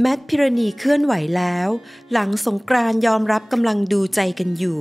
แมทพิรณีเคลื่อนไหวแล้ว หลังสงกรานยอมรับกำลังดูใจกันอยู่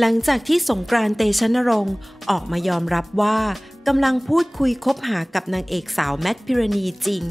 หลังจากที่สงกรานเตชะนรงค์ออกมายอมรับว่ากำลังพูดคุยคบหากับนางเอกสาวแมทพิรณีจริง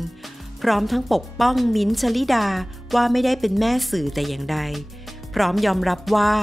พร้อมทั้งปกป้องมิ้นชลิดาว่าไม่ได้เป็นแม่สื่อแต่อย่างใด พร้อมยอมรับว่า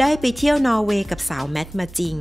ได้ไปเที่ยวนอร์เวย์กับสาวแมทมาจริง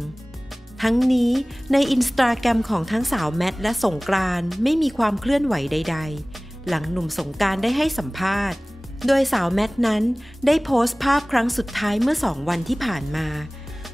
ทั้งนี้ในอินสตาแกรมของทั้งสาวแมทและสงกรานไม่มีความเคลื่อนไหวใด ๆ หลังหนุ่มสงกรารได้ให้สัมภาษณ์ โดยสาวแมทนั้นได้โพสต์ภาพครั้งสุดท้ายเมื่อสองวันที่ผ่านมา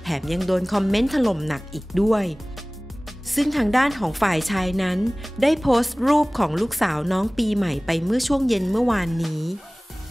แถมยังโดนคอมเมนต์ถล่มหนักอีกด้วย ซึ่งทางด้านของฝ่ายชายนั้น ได้โพสต์รูปของลูกสาวน้องปีใหม่ไปเมื่อช่วงเย็นเมื่อวานนี้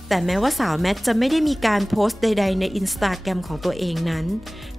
แต่แม้ว่าสาวแมทจะไม่ได้มีการโพสต์ใด ๆ ในอินสตาแกรมของตัวเองนั้น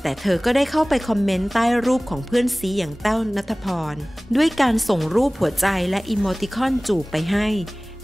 แต่เธอก็ได้เข้าไปคอมเมนต์ใต้รูปของเพื่อนซีอย่างแต้วนัทพร ด้วยการส่งรูปหัวใจและอีโมติคอนจูบไปให้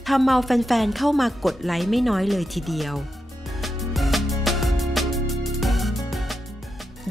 ทำเอาแฟนๆเข้ามากดไลค์ไม่น้อยเลยทีเดียว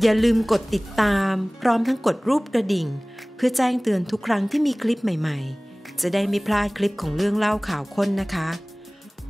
อย่าลืมกดติดตาม พร้อมทั้งกดรูปกระดิ่ง เพื่อแจ้งเตือนทุกครั้งที่มีคลิปใหม่ๆ จะได้ไม่พลาดคลิปของเรื่องเล่าข่าวค้นนะคะ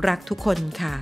รักทุกคนค่ะ